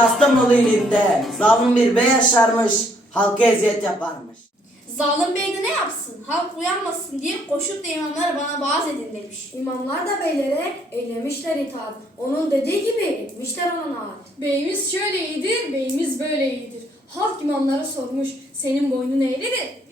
Kastamonu ilinde zalim bir bey yaşarmış, halka eziyet yaparmış. Zalim bey de ne yapsın? Halk uyanmasın diye koşup da imamlar bana vaaz edin demiş. İmamlar da beylere eylemişler itaat. Onun dediği gibi etmişler ona naat. Beyimiz şöyle iyidir, beyimiz böyle iyidir. Halk imamlara sormuş, senin boynun eğridir.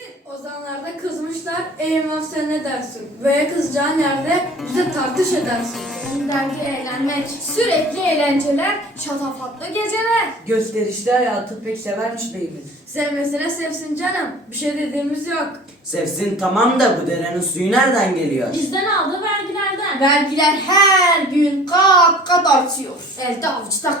Ozanlar da kızmışlar, ey imam sen ne dersin? Veya kızacağın yerde bize tartış edersin. Onun derdi eğlenmek, sürekli eğlenceler, şatafatlı geceler. Gösterişli hayatı pek severmiş beyimiz. Sevmesine sevsin canım, bir şey dediğimiz yok. Sevsin tamam da bu derenin suyu nereden geliyor? Bizden aldığı vergilerden. Vergiler her gün kat kat artıyor. Elde avuçta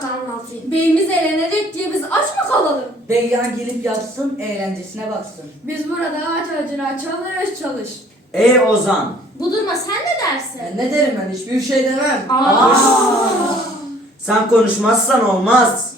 kalmaz. Beyimiz eğlenecek diye biz aç mı kalalım? Bey yan gelip yatsın, eğlencesine baksın. Biz burada ağaç ağacına çalış çalış. Ey Ozan! Bu duruma sen ne dersin? Ben ne derim ben hiçbir şey demem. Sen konuşmazsan olmaz.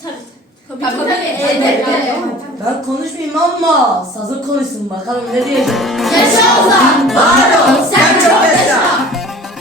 Tabii tabii. tabii, elbette. Ben konuşmayayım ama sazı konuşsun bakalım ne diyecek. Yaşa Ozan! Var ol, sen çok yaşa!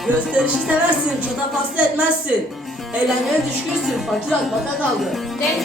Gösterişi seversin, çata pasta etmezsin. Eğlenceye düşkünsün, fakir akbaka kaldı. Bey,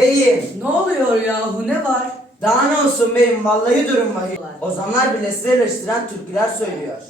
beyim! Ne oluyor yahu ne var? Daha ne olsun beyim, vallahi durum vahim. Ozanlar bile sizi eleştiren türküler söylüyor.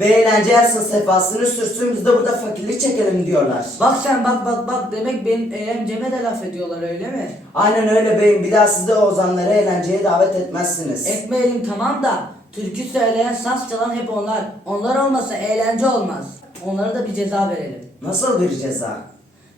Bey eğlence yapsın, sefasını sürsün, biz de burada fakirlik çekelim diyorlar. Bak sen bak bak bak demek benim eğlenceme de laf ediyorlar öyle mi? Aynen öyle beyim, bir daha siz de Ozanları eğlenceye davet etmezsiniz. Etmeyelim tamam da türkü söyleyen, saz çalan hep onlar. Onlar olmasa eğlence olmaz. Onlara da bir ceza verelim. Nasıl bir ceza?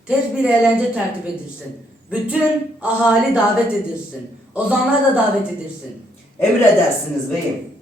Tez bir eğlence tertip edilsin. Bütün ahali davet edilsin. Ozanlar da davet edilsin. Emredersiniz beyim.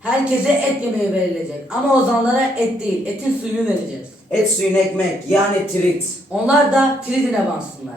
Herkese et yemeği verilecek. Ama ozanlara et değil, etin suyunu vereceğiz. Et suyun ekmek, yani trit. Onlar da tridine bansınlar.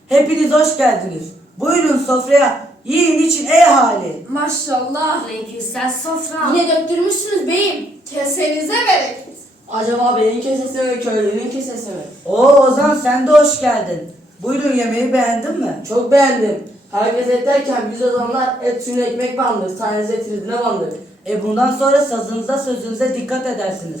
Hepiniz hoş geldiniz. Buyurun sofraya. Yiyin için ey ahali. Maşallah. Renklisel sofra. Yine döktürmüşsünüz beyim. Kesenize bereket. Acaba beyin kesesi mi, köylünün kesesi mi? Oo Ozan sen de hoş geldin. Buyurun yemeği beğendin mi? Çok beğendim. Herkes et derken biz ozanlar et suyuna ekmek bandır, tanesi tridine bandır. E bundan sonra sazınıza sözünüze dikkat edersiniz.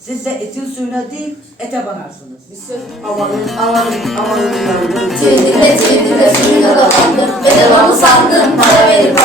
Siz de etin suyuna değil, ete banarsınız. Biz söz... Amanın, amanın, amanın, amanın. Tridine tridine suyuna da bandım. Bedavamı sandım para verip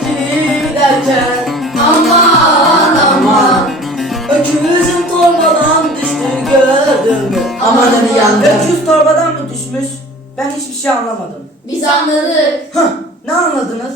giderken Aman aman Öküzüm torbadan düştü gördün mü? Amanın yandım. Öküz torbadan mı düşmüş? Ben hiçbir şey anlamadım. Biz anladık. Hah ne anladınız?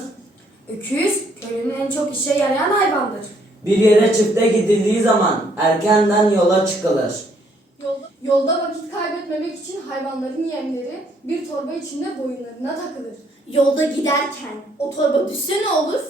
Öküz, köyün en çok işe yarayan hayvandır. Bir yere çifte gidildiği zaman erkenden yola çıkılır. Yolda, yolda vakit kaybetmemek için hayvanların yemleri bir torba içinde boyunlarına takılır. Yolda giderken o torba düşse ne olur?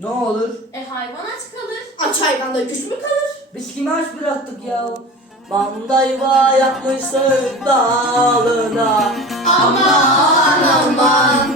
Ne olur? E hayvan aç kalır. Aç hayvanda güç mü kalır? Biz kime aç bıraktık ya? Banda yuva yapmış söğüt dalına Aman aman.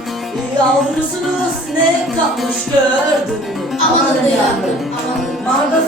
Yavrusunu sinek kapmış gördün mü? Amanın yandım.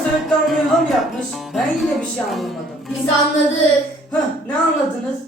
Yuva mı yapmış? Ben yine bir şey anlamadım. Biz anladık. Hah ne anladınız?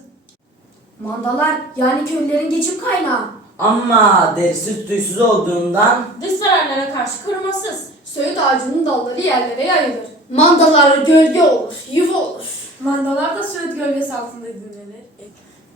Mandalar yani köylülerin geçim kaynağı. Ama derisiz tüysüz olduğundan Dış zararlara karşı korumasız. Söğüt ağacının dalları yerlere yayılır. Mandalar gölge olur, yuva olur. Mandalar da söğüt gölgesi altında dinlenir.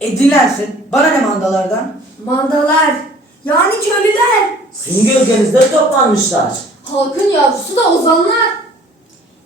E dinlensin. Bana ne mandalardan? Mandalar yani köylüler. sizin gölgenizde toplanmışlar. Halkın yavrusu da ozanlar.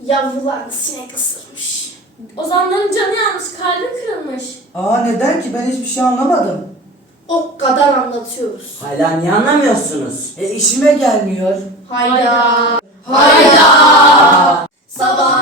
Yavrularını sinek ısırmış. Ozanların canı yanmış, kalbi kırılmış. Aa neden ki? Ben hiçbir şey anlamadım. O kadar anlatıyoruz. Hala niye anlamıyorsunuz? E işime gelmiyor. Hayda. Hayda. Sabahleyin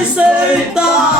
aldım Tridine tridine